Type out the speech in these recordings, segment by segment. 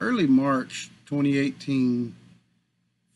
early March 2018,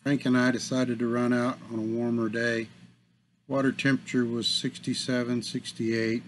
Frank and I decided to run out on a warmer day. Water temperature was 67, 68,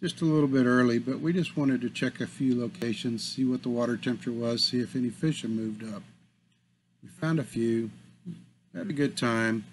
just a little bit early, but we just wanted to check a few locations, see what the water temperature was, see if any fish had moved up. We found a few, had a good time.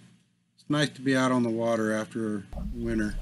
It's nice to be out on the water after winter.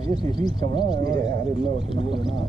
Of iffy if he's coming on. Yeah, I didn't know if it would or not.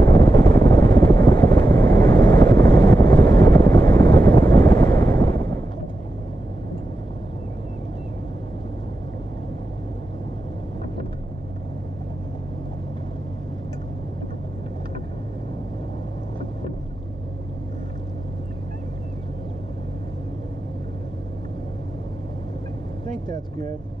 Think that's good.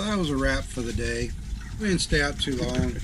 Well, that was a wrap for the day. We didn't stay out too long.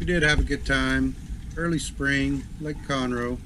We did have a good time. Early spring, Lake Conroe.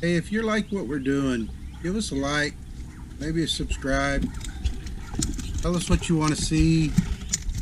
Hey, if you like what we're doing, give us a like, maybe a subscribe. Tell us what you want to see,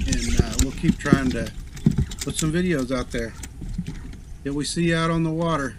and uh, we'll keep trying to put some videos out there. Till we see you out on the water,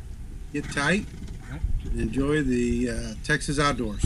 get tight, and enjoy the uh, Texas outdoors.